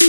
Los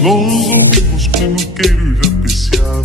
domingos con un querer apreciado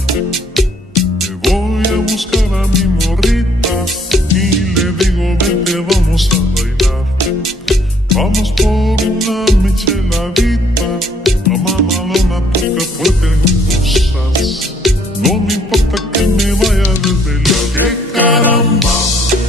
No me importa que me vaya desde la que caramba,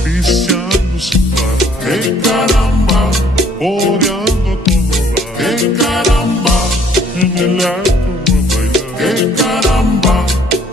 viciando sin parar, que caramba, odiando a todo lugar, que caramba, en el acto voy a bailar, que caramba,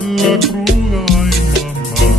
la cruda y mamá.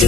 Que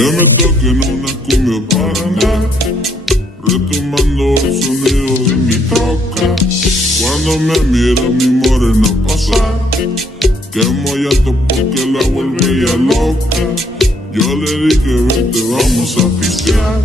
me toquen una cumbia para nada, retomando el sonido de mi troca. Cuando me mira mi morena pasar, quemo llanto porque la volvía loca. Yo le dije, vete, vamos a pistear.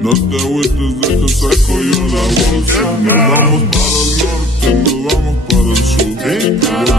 No te agüites de este saco y una bolsa. Nos vamos para el norte, nos vamos para el sur.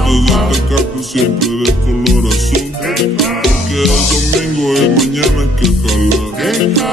Botes de tecate siempre de color azul. Porque es domingo y mañana hay que jalar.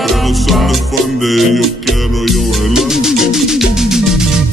Pero son de fan de ellos quiero yo bailar.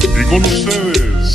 Y con ustedes,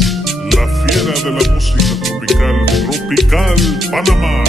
la fiera de la música tropical, Tropical Panamá.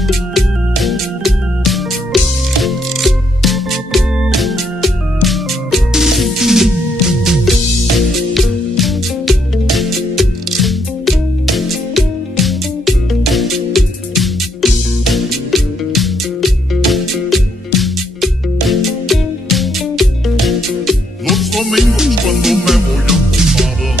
domingos cuando me voy a tomar.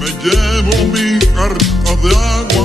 Me llevo mi carta de agua,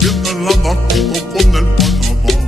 viene la da con el Panamá.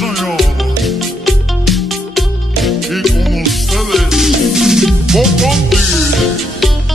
Y con ustedes, Bocondi.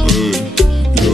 Hey, yo.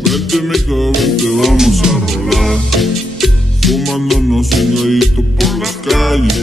Vete mi cabrón que vamos a rolar. Fumándonos un gallito por la calle.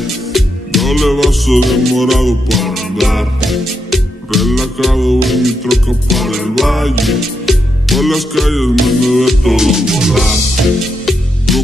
Dale vaso de morado para andar. Relajado en mi troca para el valle. Por las calles me de todo volar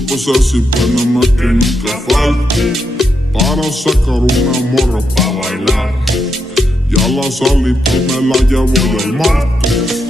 cosas así, Panamá que nunca falte. Para sacar una morra para bailar. Ya la salí, me la llevo del martes.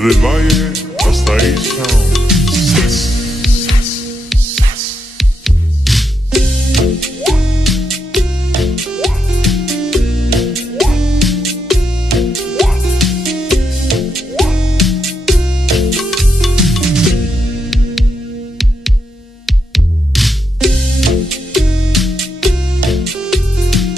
вдвоє постоїть нам.